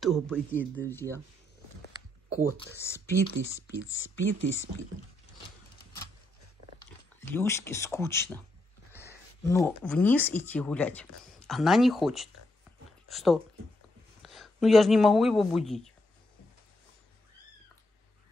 Добрый день, друзья. Кот спит и спит, спит и спит. Люське скучно. Но вниз идти гулять она не хочет. Что? Ну, я же не могу его будить.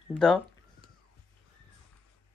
Да.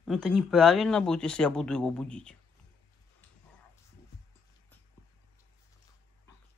Это неправильно будет, если я буду его будить.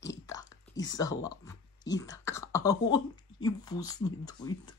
И так, и за лаву, и так, а он и в ус не дует.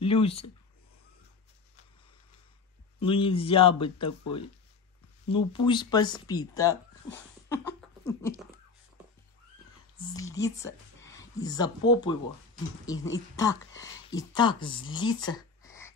Люся, ну нельзя быть такой. Ну пусть поспит, а. Злится из-за попу его. И, и так, и так злится.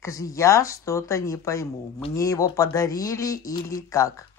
Скажи, я что-то не пойму. Мне его подарили или как?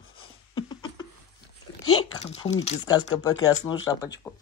Помните сказка про красную шапочку?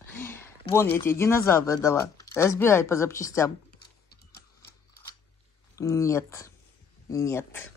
Вон я тебе динозавра дала. Разбирай по запчастям. Нет. Нет.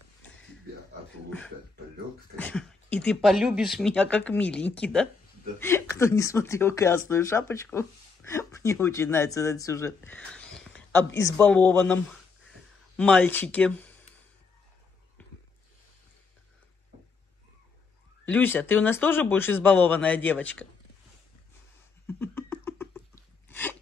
И ты полюбишь меня как миленький, да? Да. Кто не смотрел красную шапочку, мне очень нравится этот сюжет. Об избалованном мальчике. Люся, ты у нас тоже будешь избалованная девочка?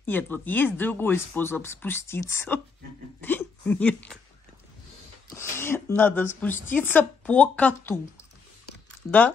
Нет, вот есть другой способ спуститься. Нет. Надо спуститься по коту. Да?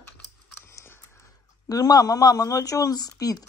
Говорю, мама, мама, ну а что он спит?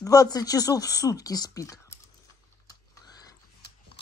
20 часов в сутки спит.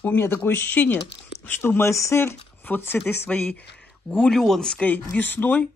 У меня такое ощущение, что Марсель вот с этой своей гуленской весной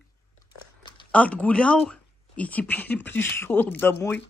отгулял и теперь пришел домой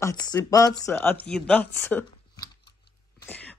отсыпаться, отъедаться.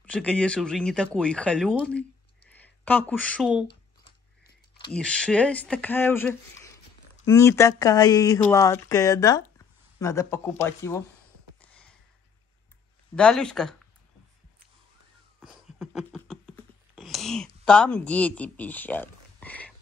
Уже, конечно, уже не такой холеный, как ушел. И шерсть такая уже не такая и гладкая, да? Надо покупать его. Да, Люська? Там дети пищат.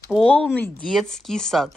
Полный детский сад.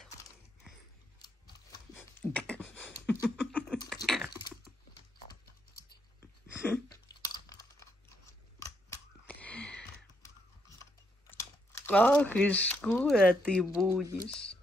Ах, и шкура ты будешь.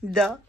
Да.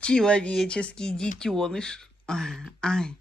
Человеческий детеныш. Ай.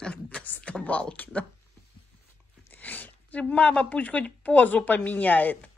Доставалкина. Мама пусть хоть позу поменяет.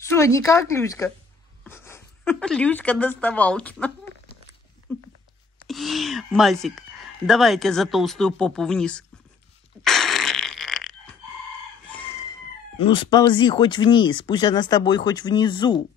Что, никак, Люська? Люська Доставалкина. Мазик, давай я тебе за толстую попу вниз. Ну, сползи хоть вниз, пусть она с тобой хоть внизу.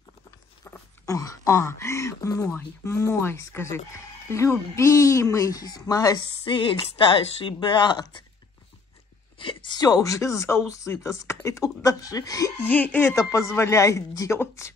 О, о, мой, мой, скажи, любимый Марсель, старший брат. Все, уже за усы таскает. Он даже ей это позволяет делать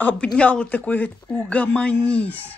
обнял такой, говорит, угомонись.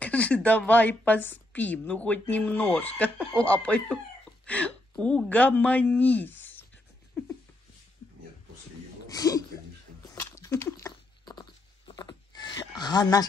Скажи, давай поспим, ну хоть немножко лапаю. Угомонись. Нет, после его, конечно. А наш...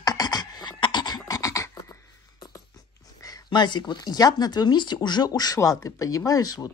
Масик, вот я бы на твоем месте уже ушла, ты понимаешь? Вот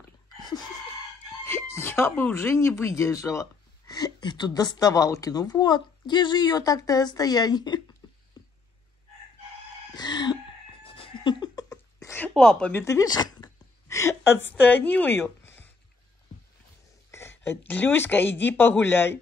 я бы уже не выдержала эту доставалкину. Вот, держи ее так на расстоянии. Лапами, ты видишь, отстранил ее. Люська, иди погуляй.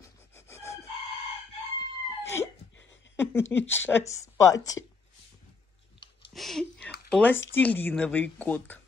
Не мешай спать. Пластилиновый кот.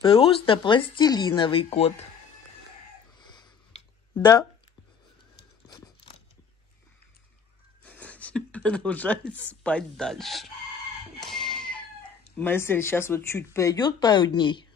Просто пластилиновый кот. Да. Продолжает спать дальше. Марсель сейчас вот чуть пройдет пару дней,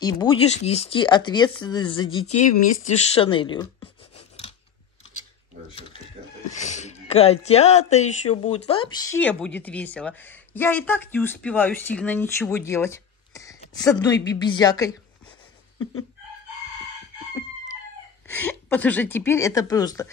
и будешь нести ответственность за детей вместе с Шанелью. Котята еще будут. Вообще будет весело. Я и так не успеваю сильно ничего делать с одной бибизякой. Потому что теперь это просто...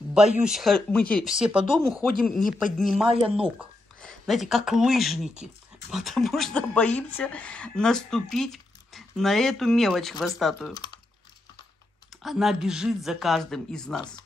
Боюсь, мы все по дому ходим, не поднимая ног. Знаете, как лыжники. Потому что боимся наступить на эту мелочь хвостатую. Она бежит за каждым из нас.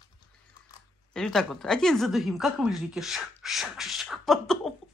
И так вот, один за другим, как лыжники, ших-ших-ших по дому.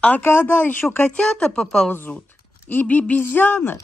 А когда еще котята поползут, и бибизяна,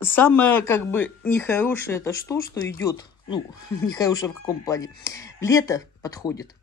самое как бы нехорошее это что, что идет, ну, нехорошее в каком плане, лето подходит,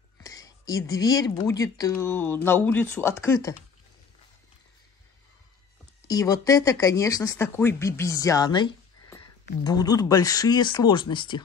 и дверь будет э, на улицу открыта. И вот это, конечно, с такой бибизяной будут большие сложности.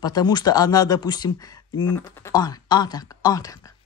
Потому что она, допустим, а, а так, а так.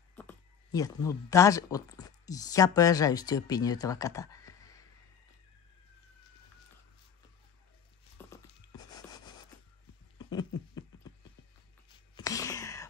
Нет, ну даже, вот я поражаюсь терпению этого кота.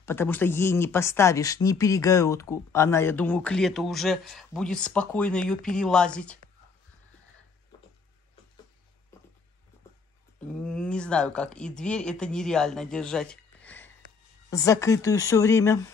Потому что ей не поставишь ни перегородку. Она, я думаю, к лету уже будет спокойно ее перелазить. Не знаю как. И дверь это нереально держать закрытую все время.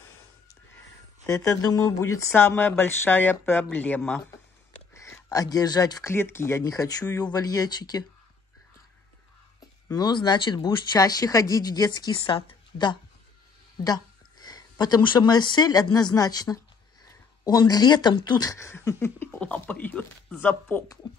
Это, думаю, будет самая большая проблема. А держать в клетке я не хочу ее в вольерчике. Ну, значит, будешь чаще ходить в детский сад. Да, да. Потому что Марсель однозначно. Он летом тут лапает за попу.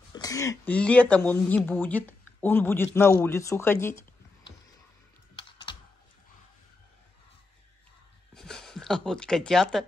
Летом он не будет. Он будет на улицу ходить. А вот котята,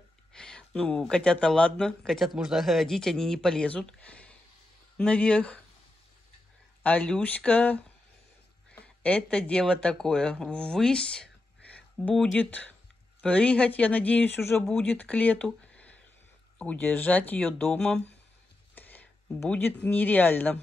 ну, котята, ладно, котят можно огородить, они не полезут наверх. А Люська, это дело такое, ввысь будет, прыгать, я надеюсь, уже будет к лету. Удержать ее дома будет нереально.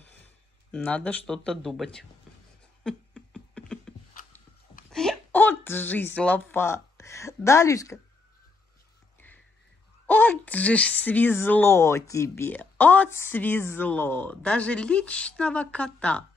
Надо что-то думать. Вот жизнь лафа. Да, Люська? Вот же ж свезло тебе, от свезло, даже личного кота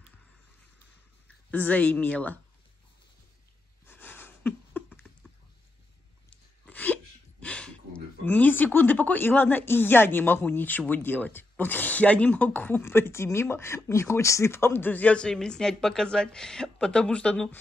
заимела. Ни секунды покоя. И ладно, и я не могу ничего делать. Вот я не могу пойти мимо. Мне хочется и вам, друзья, все время снять, показать. Потому что, ну,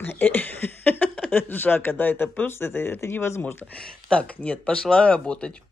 Жака, да, это просто, это, это невозможно. Так, нет, пошла работать.